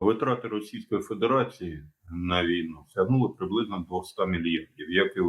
Витрати Російської Федерації на війну сягнули приблизно 200 мільярдів, як і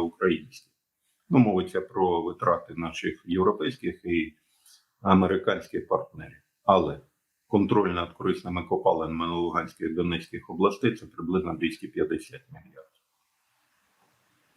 українські. Ну, мовиться про витрати наших європейських і американських партнерів. Але контроль над корисними копалинами на Луганській і Донецьких областей це приблизно 250 мільярдів.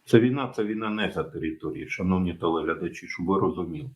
Це війна, це війна не за території, шановні телеглядачі, щоб ви розуміли.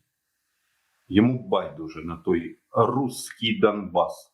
Йому байдуже на той русський Донбас.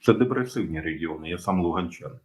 Це депресивні регіони, я сам луганчанин.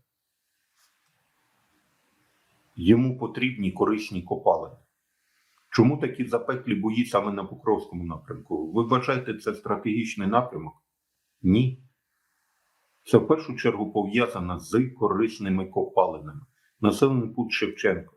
Йому потрібні корисні копалини. Чому такі запеклі бої саме на Покровському напрямку? Ви вважаєте це стратегічний напрямок? Ні. Це в першу чергу пов'язано з корисними копалинами. Населений пункт Шевченко.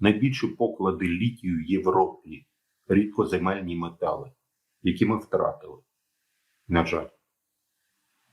Найбільші поклади літію в Європі, рідкоземельні метали, які ми втратили. На жаль.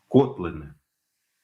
Котлини,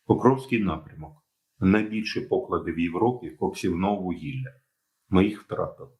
Покровський напрямок. Найбільші поклади в Європі коксівного вугілля. Ми їх втратили.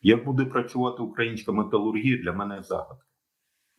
Як буде працювати українська металургія, для мене загадка.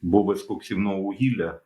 Бо без коксівного вугілля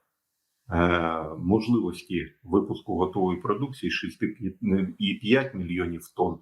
е, можливості випуску готової продукції 6,5 мільйонів тонн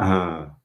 е,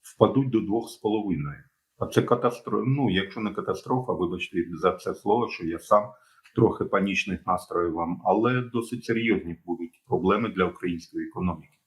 впадуть до 2,5. А це катастрофа. Ну, якщо не катастрофа, вибачте за це слово, що я сам трохи панічних настроїв вам, але досить серйозні будуть проблеми для української економіки.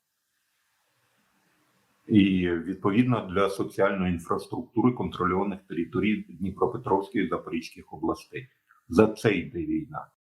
І відповідно для соціальної інфраструктури контрольованих територій Дніпропетровської і Запорізьких областей. За це йде війна.